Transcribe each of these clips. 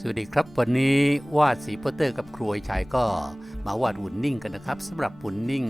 สวัสดีครับวันนี้วาดสีโปสเตอร์กับครูไอ้ชัยก็มาวาดหุ่นนิ่งกันนะครับสำหรับหุ่นนิ่ง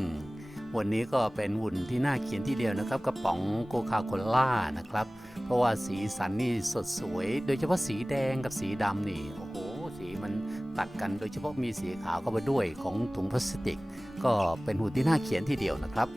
วันนี้ก็เป็นหุ่นที่น่าเขียนที่เดียวนะครับกระป๋องโคคาโคล่านะครับ เพราะว่าสีสันนี่สดสวย โดยเฉพาะสีแดงกับสีดำนี่โอ้โหสีมันตัดกันโดยเฉพาะมีสีขาวเข้าไปด้วยของถุงพลาสติก ก็เป็นหุ่นที่น่าเขียนที่เดียวนะครับ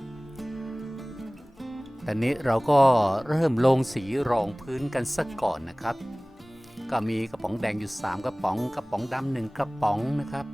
ตอนนี้เราก็เริ่มลงสีรองพื้นกันสักก่อนนะครับ ก็มีกระป๋องแดงอยู่ 3 กระป๋อง กระป๋องดำหนึ่งกระป๋องนะครับ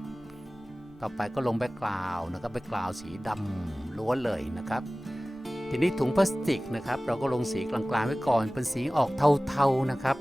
ต่อไปก็ลงแบ็กกราวนะครับแบ็กกราวสีดำล้วนเลยนะครับ ทีนี้ถุงพลาสติกนะครับ เราก็ลงสีกลางๆไว้ก่อน เป็นสีออกเทาๆนะครับ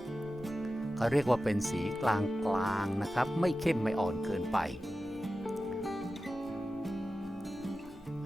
เขาเรียกว่าเป็นสีกลางๆนะครับ ไม่เข้มไม่อ่อนเกินไป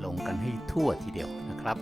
ลงกันให้ทั่วทีเดียวนะครับ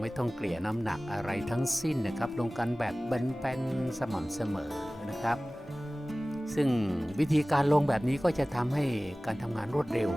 ไม่ต้องเกลี่ยน้ำหนักอะไรทั้งสิ้นนะครับ ลงกันแบบเบนๆสม่ำเสมอนะครับ ซึ่งวิธีการลงแบบนี้ก็จะทำให้การทำงานรวดเร็ว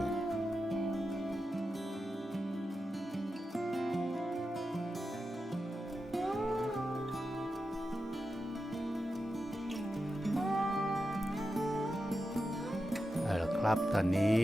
เอาละครับตอนนี้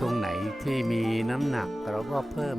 ตรงไหนที่มีน้ำหนักเราก็เพิ่ม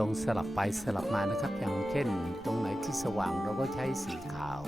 ลงสลับไปสลับมานะครับ อย่างเช่น ตรงไหนที่สว่างเราก็ใช้สีขาว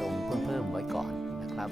ลงเพิ่มเพิ่มไว้ก่อนนะครับ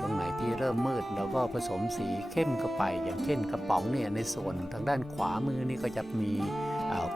ตรงไหนที่เริ่มมืดเราก็ผสมสีเข้มเข้าไป อย่างเช่นกระป๋องเนี่ยในส่วนทางด้านขวามือนี่ก็จะมี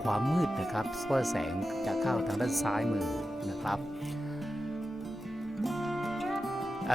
ความมืดนะครับเพราะแสงจะเข้าทางด้านซ้ายมือนะครับ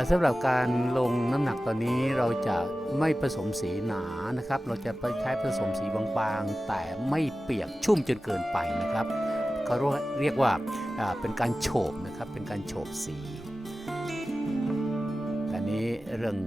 สำหรับการลงน้ำหนักตอนนี้เราจะไม่ผสมสีหนานะครับ เราจะไปใช้ผสมสีบางๆ แต่ไม่เปียกชุ่มจนเกินไปนะครับเขาเรียกว่าเป็นการโฉบนะครับเป็นการโฉบสีอันนี้เรื่อง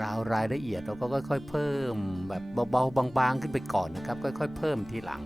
ราวรายละเอียดเราก็ค่อย ๆ เพิ่มแบบเบาๆบางๆขึ้นไปก่อนนะครับ ค่อย ๆ เพิ่มทีหลัง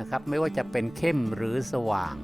นะครับ ไม่ว่าจะเป็นเข้มหรือสว่าง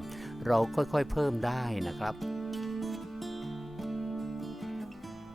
เราค่อยๆเพิ่มได้นะครับ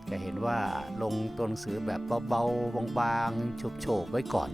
จะเห็นว่าลงตัวหนังสือแบบเบาๆบางๆโฉบๆไว้ก่อน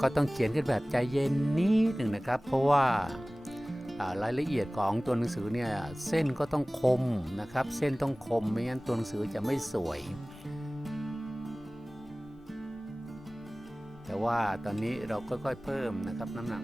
ก็ต้องเขียนกันแบบใจเย็นนิดหนึ่งนะครับ เพราะว่าารายละเอียดของตัวหนังสือเนี่ยเส้นก็ต้องคมนะครับ เส้นต้องคมไม่งั้นตัวหนังสือจะไม่สวย แต่ว่าตอนนี้เราค่อยๆเพิ่มนะครับน้ำหนัก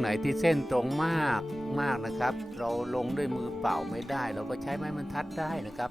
รงไหนที่เส้นตรงมากมากนะครับ เราลงด้วยมือเปล่าไม่ได้ เราก็ใช้ไม้บรรทัดได้นะครับ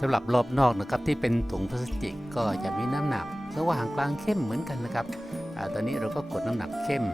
สำหรับรอบนอกนะครับที่เป็นถุงพลาสติกก็จะมีน้ำหนักระหว่างกลางเข้มเหมือนกันนะครับอตอนนี้เราก็กดน้ำหนักเข้ม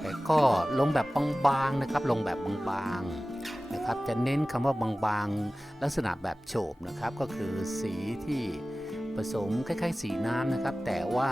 แต่ก็ลงแบบบางๆนะครับ ลงแบบบางๆนะครับ จะเน้นคำว่าบางๆ ลักษณะแบบโฉบนะครับ ก็คือสีที่ผสมคล้ายๆ สีน้ำนะครับ แต่ว่า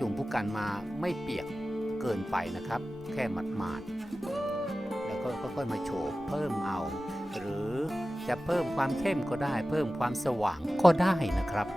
จุ่มผู้กันมาไม่เปียกเกินไปนะครับ แค่หมาดๆ แล้วก็ค่อยๆมาโฉบเพิ่มเอา หรือจะเพิ่มความเข้มก็ได้ เพิ่มความสว่างก็ได้นะครับ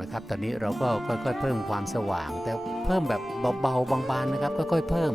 นะครับ ตอนนี้เราก็ค่อยๆ เพิ่มความสว่าง แต่เพิ่มแบบเบาๆบางๆนะครับ ค่อยๆ เพิ่ม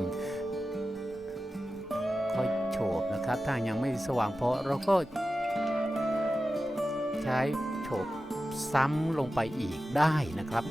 ค่อยโฉบนะครับ ถ้ายังไม่สว่างพอเราก็ ใช้โฉบซ้ำลงไปอีกได้นะครับ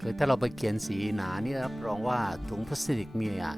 คือถ้าเราไปเขียนสีหนานี่รับรองว่าถุงพลาสติกเนี่ย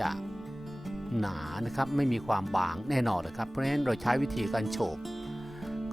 จะหนานะครับไม่มีความบางแน่นอนนะครับ เพราะฉะนั้นเราใช้วิธีการโฉบ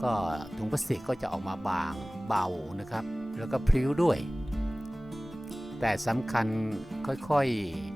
ก็ถุงพลาสติกก็จะออกมาบางเบานะครับ แล้วก็พริ้วด้วย แต่สำคัญค่อย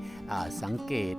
ๆสังเกต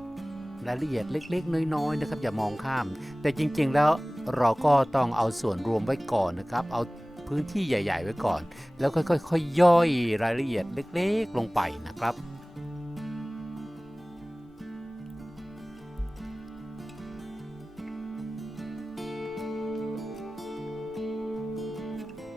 รายละเอียดเล็ก ๆ น้อยๆนะครับอย่ามองข้าม แต่จริงๆแล้วเราก็ต้องเอาส่วนรวมไว้ก่อนนะครับเอาพื้นที่ใหญ่ ๆ ไว้ก่อน แล้วค่อยๆย่อยรายละเอียดเล็ก ๆ ลงไปนะครับ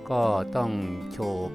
ก็ต้องโชว์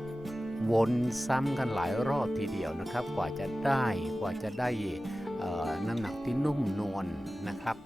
วนซ้ำกันหลายรอบทีเดียวนะครับ กว่าจะได้กว่าจะได้ น้ำหนักที่นุ่มนวลนะครับ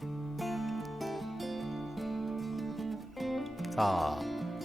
ก็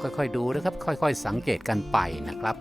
ค่อยๆดูนะครับ ค่อยๆสังเกตกันไปนะครับ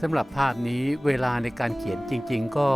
สำหรับภาพนี้เวลาในการเขียนจริงๆ ก็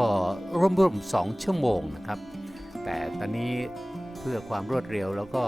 ร่วมๆ2ชั่วโมงนะครับ แต่ตอนนี้เพื่อความรวดเร็วแล้วก็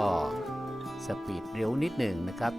สปีดเร็วนิดหนึ่งนะครับ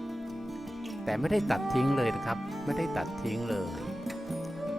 แต่ไม่ได้ตัดทิ้งเลยนะครับ ไม่ได้ตัดทิ้งเลย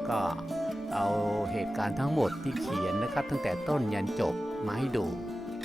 ก็เอาเหตุการณ์ทั้งหมดที่เขียนนะครับ ตั้งแต่ต้นยันจบมาให้ดู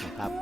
นะครับ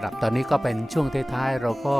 หรับตอนนี้ก็เป็นช่วงท้ายๆเราก็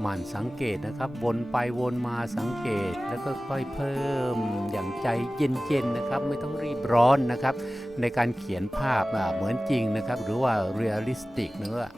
หมั่นสังเกตนะครับ วนไปวนมาสังเกตแล้วก็ค่อยเพิ่มอย่างใจเย็นๆนะครับ ไม่ต้องรีบร้อนนะครับ ในการเขียนภาพเหมือนจริงนะครับ หรือว่าเรียลลิสติกนะว่า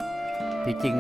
ที่จริง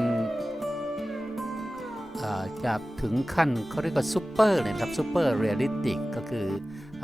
จะถึงขั้นเขาเรียกว่าซูเปอร์เลยนะครับซูเปอร์เรียลลิสติกก็คือ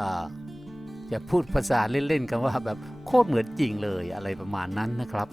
อจะพูดภาษาเล่นๆกันว่าแบบโคตรเหมือนจริงเลยอะไรประมาณนั้นนะครับ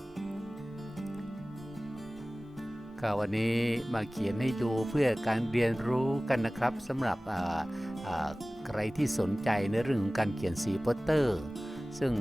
ก็วันนี้มาเขียนให้ดูเพื่อการเรียนรู้กันนะครับสำหรับใครที่สนใจในเรื่องของการเขียนสีโปสเตอร์ ซึ่ง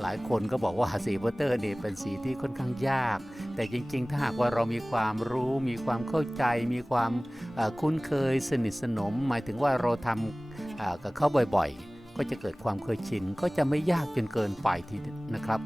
หลายคนก็บอกว่าสีโปสเตอร์เนี่ยเป็นสีที่ค่อนข้างยาก แต่จริงๆ ถ้าหากว่าเรามีความรู้มีความเข้าใจ มีความคุ้นเคยสนิทสนม หมายถึงว่าเราทำกับเขาบ่อยๆ ก็จะเกิดความเคยชินก็จะไม่ยากจนเกินไปทีนะครับ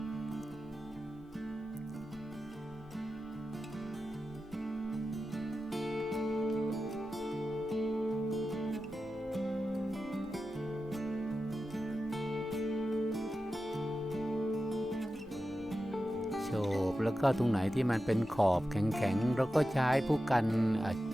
บแล้วก็ตรงไหนที่มันเป็นขอบแข็งๆแล้วก็ใช้ผู้กัน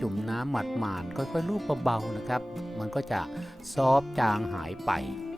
จุ่มน้ำหมาดๆค่อยๆลูบเบาๆนะครับ มันก็จะซอฟจางหายไป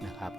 นะครับ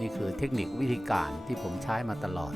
นี่คือเทคนิควิธีการที่ผมใช้มาตลอด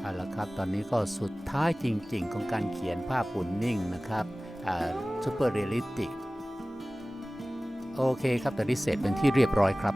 เอาละครับ ตอนนี้ก็สุดท้ายจริง ๆ ของการเขียนภาพหุ่นนิ่งนะครับซูเปอร์เรียลิติกโอเคครับ ตอนนี้เสร็จเป็นที่เรียบร้อยครับ